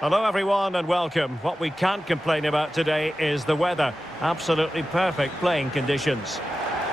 Hello everyone and welcome. What we can't complain about today is the weather. Absolutely perfect playing conditions.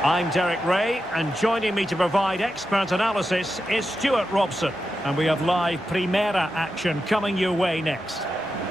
I'm Derek Ray and joining me to provide expert analysis is Stuart Robson. And we have live Primera action coming your way next.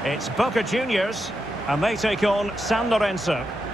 It's Boca Juniors and they take on San Lorenzo.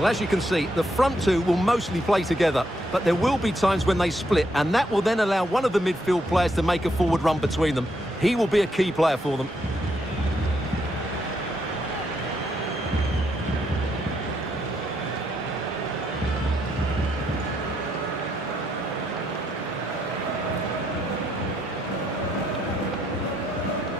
Well, as you can see, the front two will mostly play together, but there will be times when they split, and that will then allow one of the midfield players to make a forward run between them. He will be a key player for them.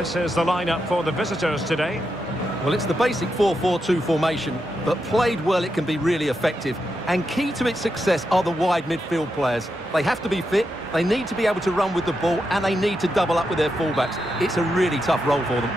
This is the lineup for the visitors today. Well, it's the basic 4-4-2 formation, but played well it can be really effective. And key to its success are the wide midfield players. They have to be fit, they need to be able to run with the ball, and they need to double up with their fullbacks. It's a really tough role for them.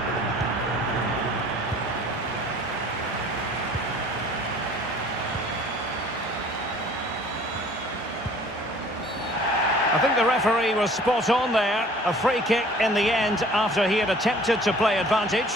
I think the referee was spot on there. A free kick in the end after he had attempted to play advantage.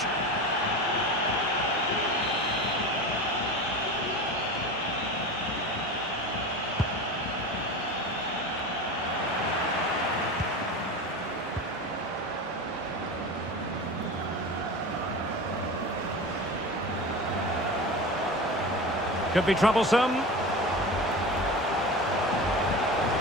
Could be troublesome.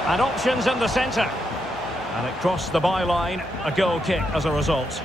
And options in the centre. And it crossed the byline. A goal kick as a result.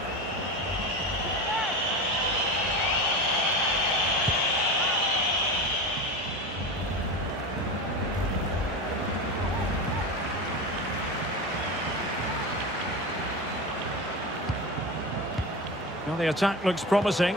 Well, the attack looks promising.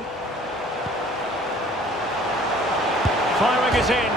Firing it in.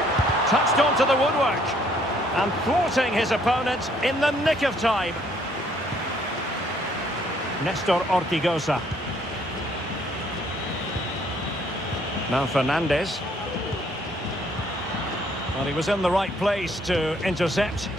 Touched onto the woodwork. And thwarting his opponent in the nick of time. Nestor Ortigosa. Now Fernandez. Well, he was in the right place to intercept.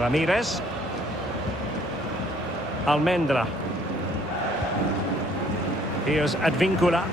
Ramirez. Almendra. Here's Advincula.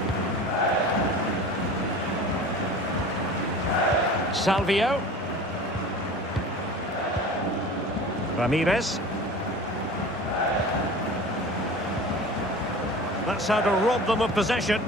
Salvio. Ramirez. That's how to rob them of possession.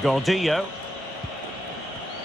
Gordillo.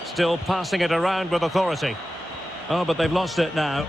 Still passing it around with authority. Oh, but they've lost it now.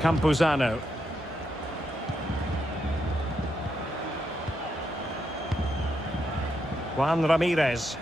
Campuzano. Juan Ramirez.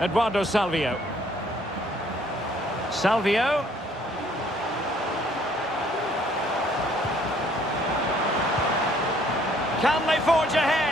Eduardo Salvio. Salvio. Can they forge ahead?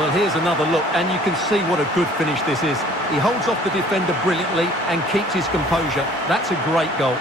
Well, here's another look, and you can see what a good finish this is. He holds off the defender brilliantly and keeps his composure. That's a great goal.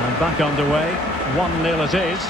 And back underway, 1-0 it is.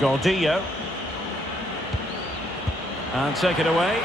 Gordillo. And take it away.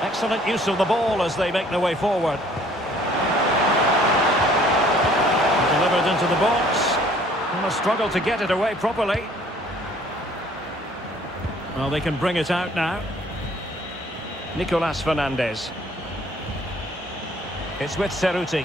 Excellent use of the ball as they make their way forward. Delivered into the box. And a struggle to get it away properly. Well, they can bring it out now. Nicolas Fernandez. It's with Cerutti.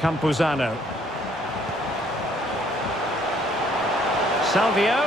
Campuzano. Salvio.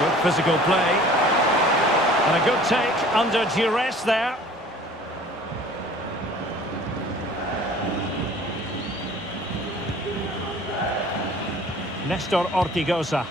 Good physical play. And a good take under duress there. Nestor Ortigosa.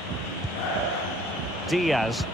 Diaz.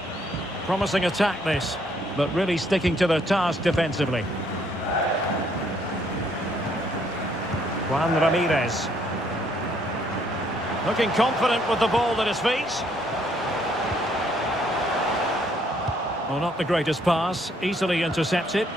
Promising attack this, but really sticking to the task defensively. Juan Ramirez. Looking confident with the ball at his feet. Well, not the greatest pass, easily intercepted.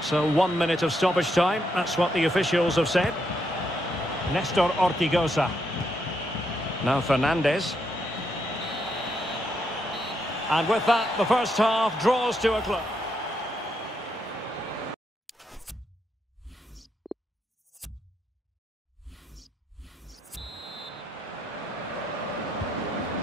So one minute of stoppage time, that's what the officials have said. Nestor Ortigosa. Now Fernandez. And with that, the first half draws to a close.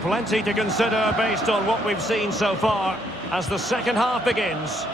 Plenty to consider based on what we've seen so far as the second half begins.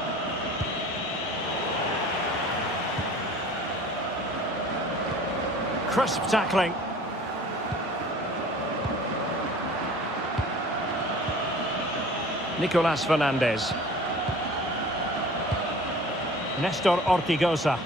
Crisp tackling. Nicolas Fernandez. Nestor Ortigosa.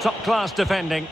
Top-class defending.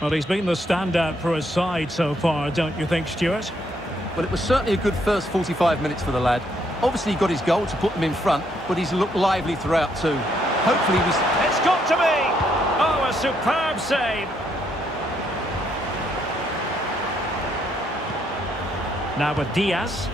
Well, he's been the standout for his side so far, don't you think, Stuart? Well, it was certainly a good first 45 minutes for the lad. Obviously, he got his goal to put them in front, but he's looked lively throughout too. Hopefully, he's... It's got to be! Oh, a superb save! Now with Diaz.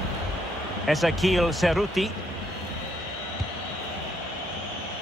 Ezequiel Cerutti.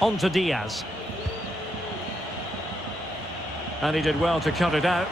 On to Diaz. And he did well to cut it out.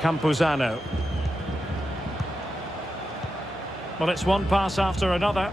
Campuzano. Well, it's one pass after another.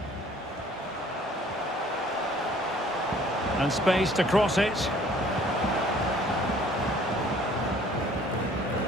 And space to cross it.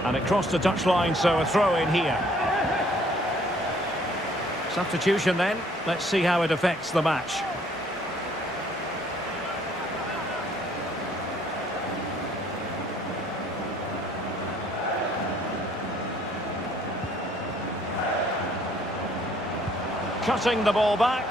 And it crossed the touchline, so a throw in here. Substitution then. Let's see how it affects the match. Cutting the ball back.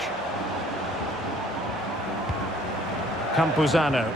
Campuzano.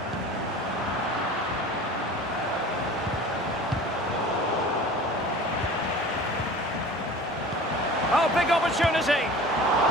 Oh, big opportunity.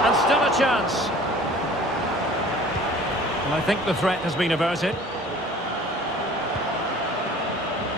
And still a chance. Well, I think the threat has been averted.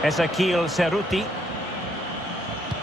Ezequiel Cerutti.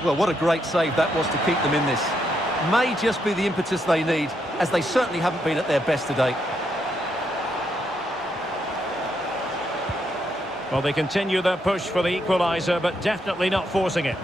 Well, what a great save that was to keep them in this. May just be the impetus they need, as they certainly haven't been at their best today. Well, they continue their push for the equaliser, but definitely not forcing it.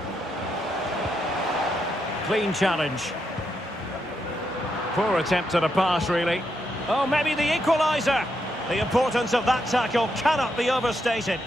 Clean challenge. Poor attempt at a pass, really. Oh, maybe the equaliser. The importance of that tackle cannot be overstated.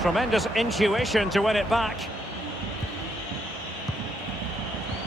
Tremendous intuition to win it back.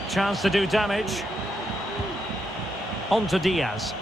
Chance to do damage. On to Diaz.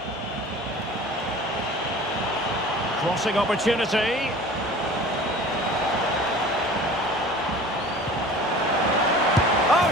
Crossing opportunity.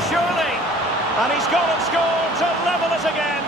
surely. And he's gone and scored to level us again.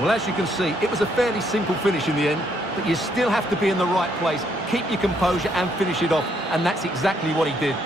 Well, as you can see, it was a fairly simple finish in the end, but you still have to be in the right place, keep your composure and finish it off, and that's exactly what he did.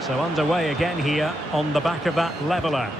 So underway again here on the back of that leveller.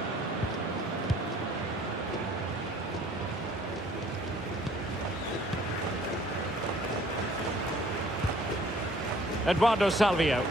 Eduardo Salvio.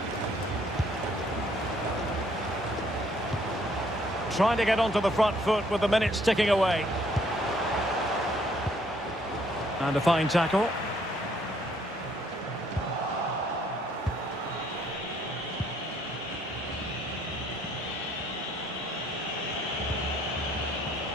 Trying to get onto the front foot with the minutes ticking away. And a fine tackle.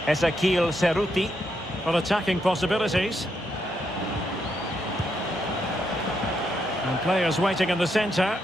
Ezequiel Cerutti for attacking possibilities. And players waiting in the centre.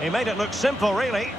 He made it look simple, really.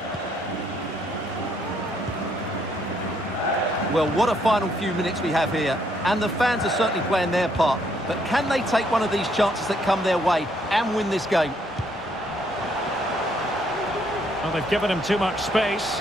Well, what a final few minutes we have here. And the fans are certainly playing their part. But can they take one of these chances that come their way and win this game? Well, they've given him too much space.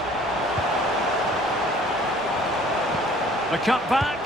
The cut back.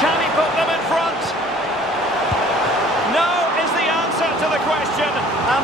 Can he put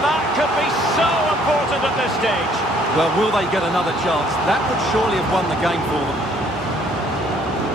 that could be so important at this stage. Well, will they get another chance? That would surely have won the game for them.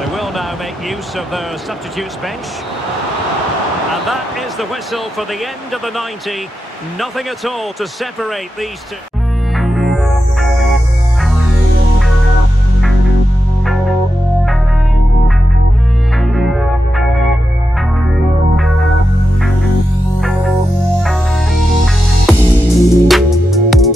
They will now make use of their substitutes bench. And that is the whistle for the end of the 90. Nothing at all to separate these two.